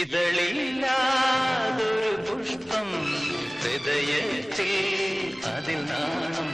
ഇതളില്ലാതൊരു പുഷ്പം ഹൃദയത്തിൽ അതിൽ നാണം.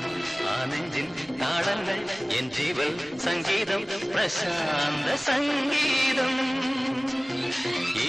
ആ നെഞ്ചിൻ താളങ്ങൾ എൻ ജീവൽ സംഗീതം പ്രശാന്ത സംഗീതം.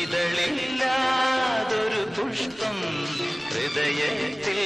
ഇതളില്ലാതൊരു പുഷ്പം ഹൃദയത്തിൽ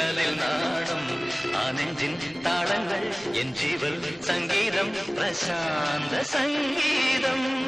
അതിൽ നാണം. ആ നെഞ്ചിൻ താളങ്ങൾ എൻ ജീവൽ സംഗീതം പ്രശാന്ത സംഗീതം.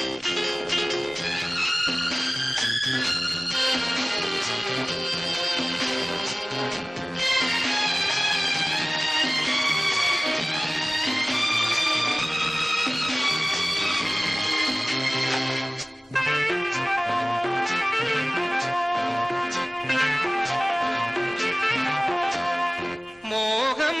മോഹം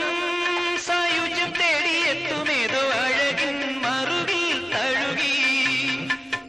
സായുജ്യം തേടിയെത്തുമേതോ അഴകിൻ മറുകിൽ തഴുകി.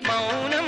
മൗനം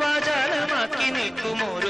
വാചാലമാക്കി നിൽക്കുമോരോ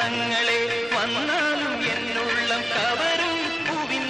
വർണങ്ങളെ വന്നാലും എന്നുള്ളം കവരും പൂവിൻ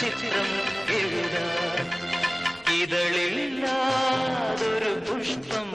ചിത്രം ഇതളില്ലാതൊരു പുഷ്പം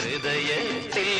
ഹൃദയത്തിൽ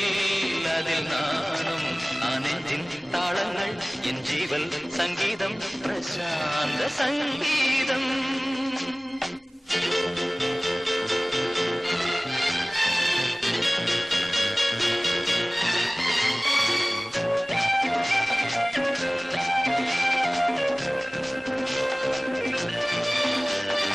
അതിൽ നാണം. അനജിൻ താളങ്ങൾ എൻ ജീവൻ സംഗീതം പ്രശാന്ത സംഗീതം.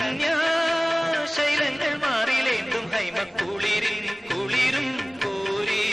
കന്യാശൈലങ്ങൾ മാറിലേന്തും ഹൈമ കുളിരി കുളിരും കോരി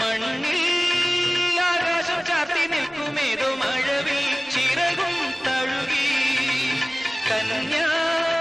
മണ്ണിൽ ആകാശം ചാത്തി നിൽക്കുമേതോ മഴവിൽ ചിറകും തഴുകി. കന്യാശൈലങ്ങൾ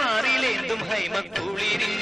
മാറിലേന്തും ഹൈമ കുളിരും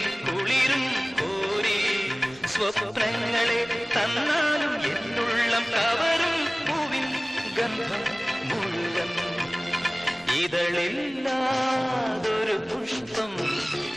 കണ്ണുകളില്ലാതൊരു പുഷ്പം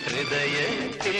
ഹൃദയത്തിൽ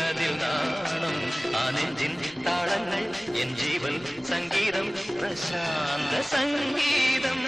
അതിൽ നാണം. ആ നെഞ്ചിൻ താളങ്ങൾ എൻ ജീവൻ സംഗീതം പ്രശാന്ത സംഗീതം.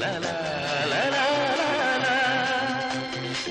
ലലാ ലലാ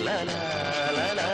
ലലാ ലലാ